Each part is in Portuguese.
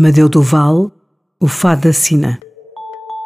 Amadeu Duval, o Fado da Sina.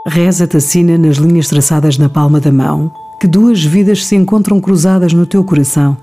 Reza-te a sina nas linhas traçadas na palma da mão, que duas vidas se encontram cruzadas no teu coração.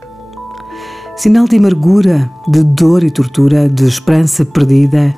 Sinal de amargura, de dor e tortura, de esperança perdida,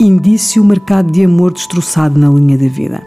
indício marcado de amor destroçado na linha da vida.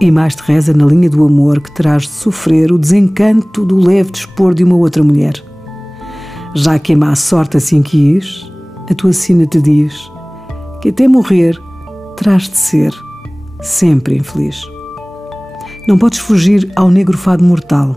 E mais te reza na linha do amor que terás de sofrer o desencanto do leve dispor de uma outra mulher. Já que a má sorte assim quis, a tua sina te diz que até morrer terás de ser sempre infeliz. Não podes fugir ao negro fado mortal,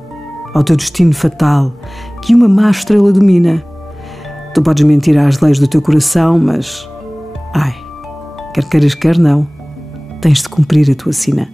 ao teu destino fatal, que uma má estrela domina. Tu podes mentir às leis do teu coração, mas. Ai, quer queiras, quer não, tens de cumprir a tua sina.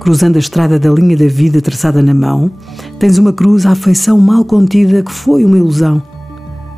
Cruzando a estrada da linha da vida traçada na mão, tens uma cruz à afeição mal contida que foi uma ilusão.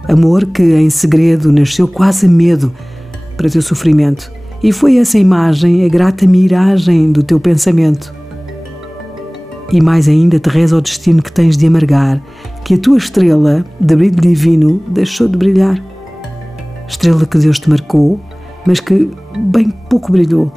Amor que, em segredo, nasceu quase medo para teu sofrimento e foi essa imagem a grata miragem do teu pensamento. E mais ainda te reza o destino que tens de amargar, que a tua estrela, de brilho divino, deixou de brilhar. Estrela que Deus te marcou, mas que bem pouco brilhou,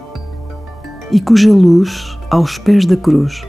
e cuja luz, aos pés da cruz,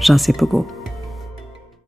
já se apagou.